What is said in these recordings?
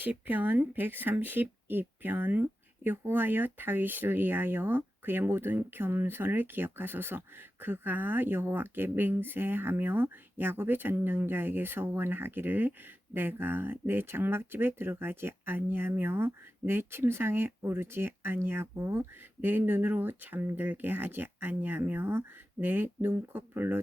시편 132편 여호와여 다윗을 위하여 그의 모든 겸손을 기억하소서 그가 여호와께 맹세하며 야곱의 전능자에게 서원하기를 내가 내 장막집에 들어가지 아니하며 내 침상에 오르지 아니하고 내 눈으로 잠들게 하지 아니하며 내 눈꺼풀로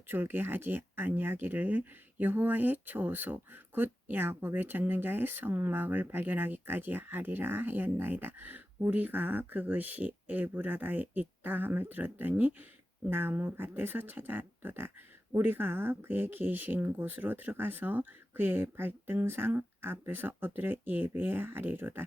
졸게 하지 아니하기를 여호와의 초소 곧 야곱의 전능자의 성막을 발견하기까지 하리라 하였나이다. 우리가 그것이 에브라다에 있다 함을 들었더니 나무 밭에서 찾았도다. 우리가 그의 계신 곳으로 들어가서 그의 발등상 앞에서 엎드려 예배하리로다.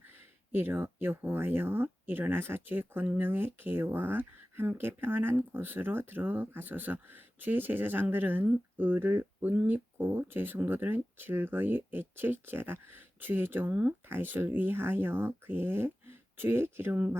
이러 여호와여 일어나사 주의 권능의 계와 함께 평안한 곳으로 들어가소서. 주의 제사장들은 의를 옷 입고 주의 성도들은 즐거이 외칠지어다. 주의 종 다윗을 위하여 그의 주의 기름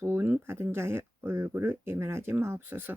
부은 받은 자의 얼굴을 예면하지 마옵소서.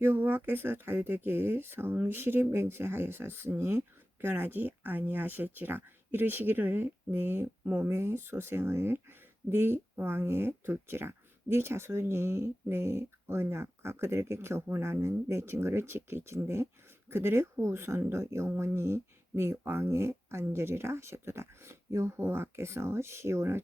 여호와께서 다윗에게 성실히 맹세하였었으니 변하지 아니하실지라 이르시기를 네 몸의 소생을 네 왕에 둘지라 네 자손이 내 언약과 그들에게 교훈하는 내 증거를 지킬진데 그들의 후손도 영원히 네 왕에 앉으리라 하셨도다. 여호와께서 시온을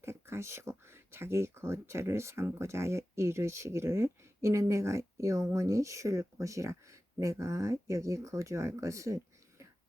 택하시고 자기 거처를 삼고자 하여 이르시기를 이는 내가 영원히 쉴 곳이라 내가 여기 거주할 것을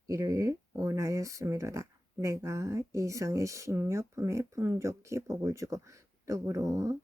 이를 원하였음이로다. 내가 이성의 식료품에 풍족히 복을 주고 떡으로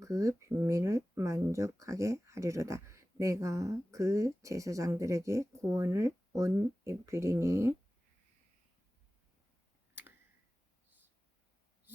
그 빈민을 만족하게 하리로다. 내가 그 제사장들에게 구원을 온 입히리니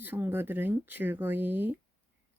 성도들은 즐거이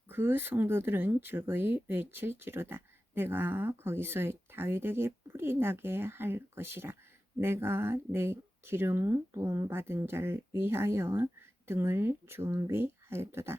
그 성도들은 즐거이 외칠지로다. 내가 거기서 다윗에게 뿌리 나게 할 것이라. 내가 내 기름 부음 받은 자를 위하여 등을 준비하였도다.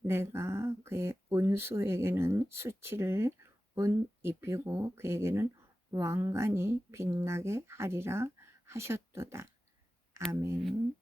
내가 그의 온수에게는 수치를 옷 입히고 그에게는 왕관이 빛나게 하리라 하셨도다. 아멘.